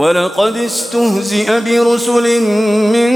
ولقد استهزئ برسل من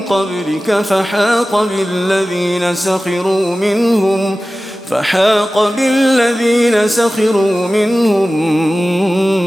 قبلك فحاق بالذين سخروا منهم فحاق بالذين سخروا منهم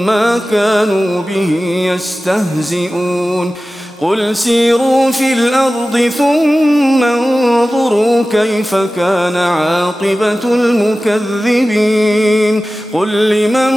ما كانوا به يستهزئون قل سيروا في الأرض ثم انظروا كيف كان عاقبة المكذبين قل لمن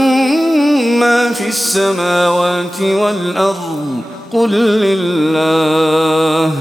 ما في السماوات والأرض؟ قل لله.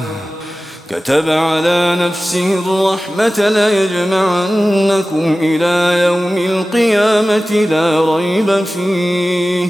كتب على نفسه الرحمة ليجمعنكم إلى يوم القيامة لا ريب فيه.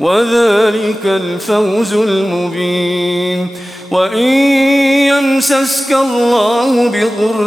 وذلك الفوز المبين. وإن يمسسك الله بضر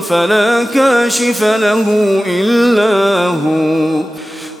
فلا كاشف له إلا هو.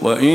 وإن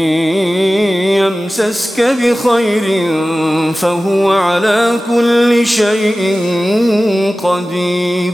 يمسسك بخير فهو على كل شيء قدير.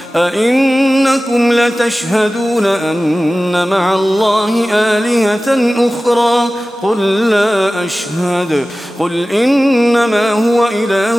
أئنكم لتشهدون أن مع الله آلهة أخرى؟ قل لا أشهد. قل إنما هو إله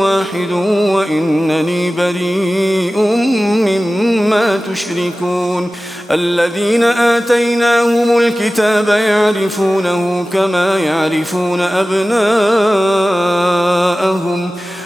واحد وإنني بريء مما تشركون. الذين آتيناهم الكتاب يعرفونه كما يعرفون أبناءهم.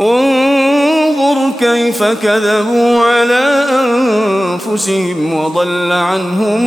انظر كيف كذبوا على أنفسهم وضل عنهم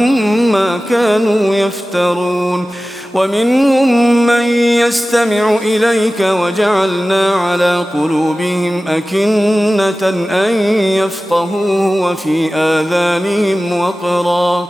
ما كانوا يفترون. ومنهم من يستمع إليك وجعلنا على قلوبهم أكنة أن يفقهوا وفي آذانهم وقرا.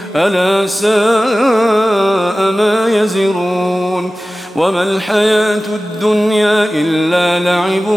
ألا ساء ما يزرون وما الحياة الدنيا إلا لعب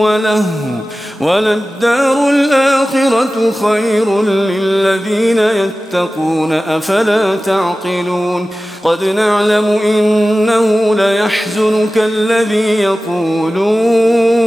ولهو وللدار الآخرة خير للذين يتقون أفلا تعقلون قد نعلم إنه ليحزنك الذي يقولون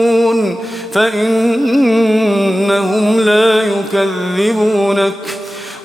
فإنهم لا يكذبونك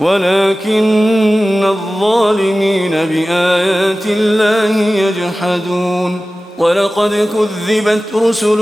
ولكن الظالمين بآيات الله يجحدون. ولقد كذبت رسل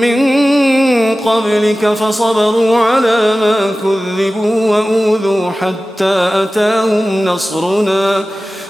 من قبلك فصبروا على ما كذبوا وأوذوا حتى أتاهم نصرنا.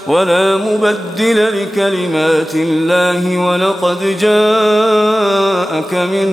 ولا مبدل لكلمات الله ولقد جاءك من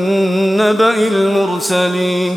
نبأ المرسلين.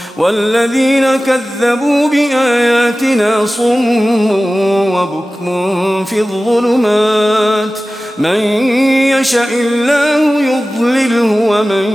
والذين كذبوا بآياتنا صم وبكم في الظلمات. من يشاء الله يضلله ومن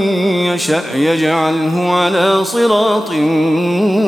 يشاء يجعله على صراط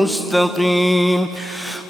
مستقيم.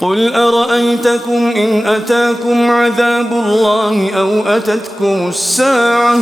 قل أرأيتكم إن أتاكم عذاب الله أو أتتكم الساعة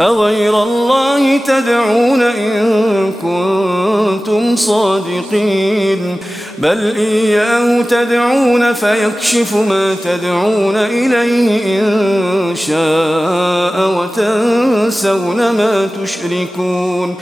أغير الله تدعون إن كنتم صادقين؟ بل إياه تدعون فيكشف ما تدعون إليه إن شاء وتنسون ما تشركون.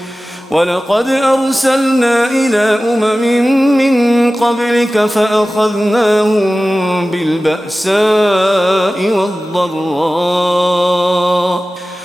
ولقد أرسلنا إلى أمم من قبلك فأخذناهم بالبأساء والضراء.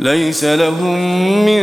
ليس لهم من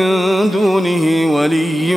دونه ولي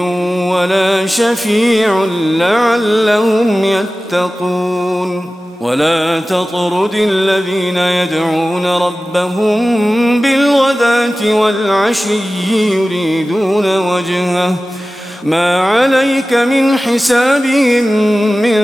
ولا شفيع لعلهم يتقون. ولا تطرد الذين يدعون ربهم بالغداة والعشي يريدون وجهه. ما عليك من حسابهم من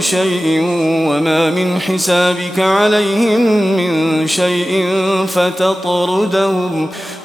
شيء وما من حسابك عليهم من شيء فتطردهم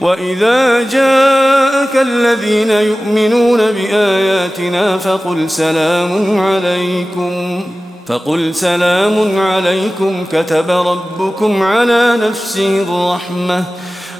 وإذا جاءك الذين يؤمنون بآياتنا فقل سلام عليكم فقل سلام عليكم كتب ربكم على نفسه الرحمه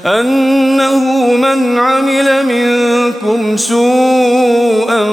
أنه من عمل منكم سوءا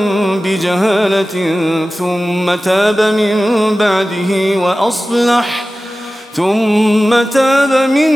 بجهالة ثم تاب من بعده وأصلح ثم تاب من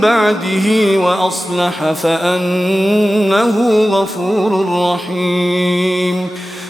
بعده وأصلح فأنه غفور رحيم.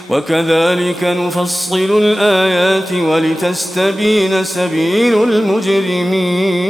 وكذلك نفصل الآيات ولتستبين سبيل المجرمين.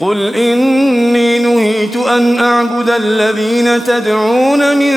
قل إني نهيت أن أعبد الذين تدعون من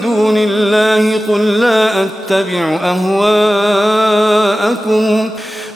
دون الله قل لا أتبع أهواءكم.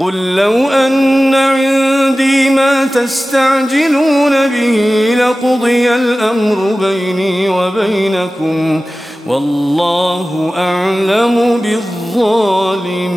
قل لو أن عندي ما تستعجلون به لقضي الأمر بيني وبينكم والله أعلم بالظالمين.